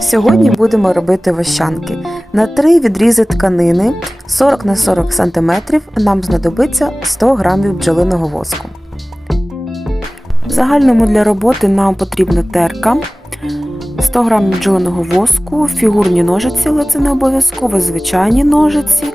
Сьогодні будемо робити вощанки. На три відрізи тканини 40 на 40 см нам знадобиться 100 г бджолиного воску. В загальному для роботи нам потрібна терка, 100 г бджолиного воску, фігурні ножиці, але це не обов'язково, звичайні ножиці,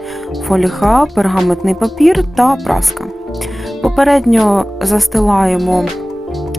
фоліха, пергаментний папір та праска. Попередньо застилаємо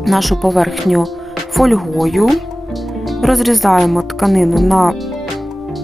нашу поверхню фольгою, розрізаємо тканину на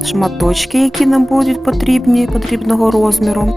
шматочки, які нам будуть потрібні, потрібного розміру.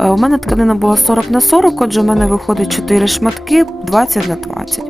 Е, У мене тканина була 40 на 40, отже, у мене виходить 4 шматки 20 на 20.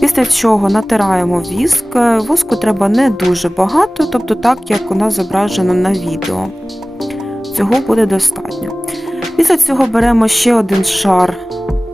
Після чого натираємо віск. Е, Воску треба не дуже багато, тобто так, як у нас зображено на відео. Цього буде достатньо. Після цього беремо ще один шар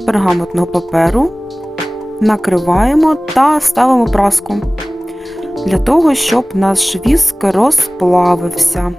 пергаментного паперу, накриваємо та ставимо праску для того, щоб наш віск розплавився.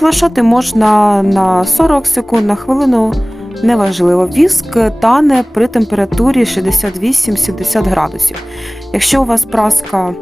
Залишати можна на 40 секунд, на хвилину, неважливо. Віск тане при температурі 68-70 градусів. Якщо у вас праска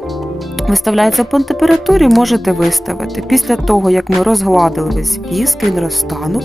виставляється по температурі, можете виставити. Після того, як ми розгладили весь віск, він розтанув,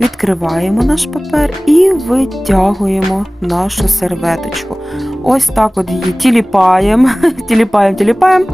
відкриваємо наш папер і витягуємо нашу серветочку. Ось так от її тіліпаємо, тіліпаємо, тіліпаємо.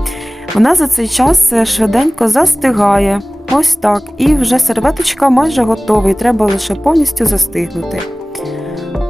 Вона за цей час швиденько застигає. Ось так. І вже серветочка майже готова, і треба лише повністю застигнути.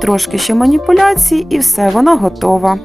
Трошки ще маніпуляцій, і все, вона готова.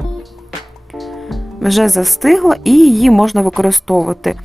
Вже застигла і її можна використовувати.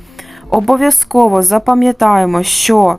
Обов'язково запам'ятаємо, що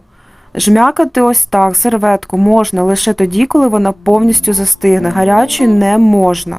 жмякати ось так серветку можна лише тоді, коли вона повністю застигне. Гарячою не можна.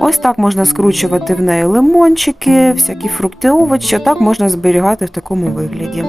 Ось так можна скручувати в неї лимончики, всякі фрукти, овочі. Отак можна зберігати в такому вигляді.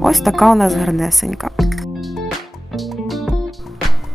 Ось така у нас гарнесенька.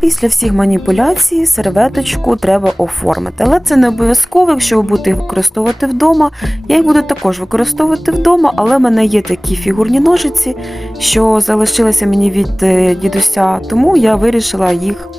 Після всіх маніпуляцій серветочку треба оформити. Але це не обов'язково, якщо ви будете їх використовувати вдома. Я їх буду також використовувати вдома, але в мене є такі фігурні ножиці, що залишилися мені від е, дідуся, тому я вирішила їх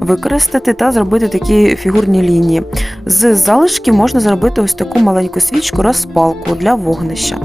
використати та зробити такі фігурні лінії. З залишків можна зробити ось таку маленьку свічку розпалку для вогнища.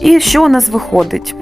І що у нас виходить?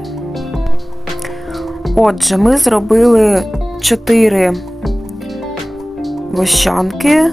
Отже, ми зробили 4 вощанки,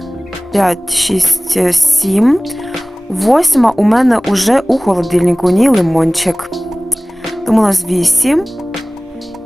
5, 6, 7. Восьма у мене уже у холодильнику, у ній лимончик. Тому у нас 8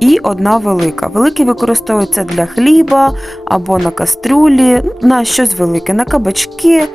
і одна велика. Великі використовуються для хліба або на кастрюлі, на щось велике, на кабачки,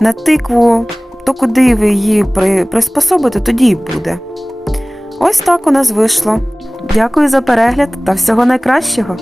на тикву. То куди ви її приспособите, тоді і буде. Ось так у нас вийшло. Дякую за перегляд та всього найкращого!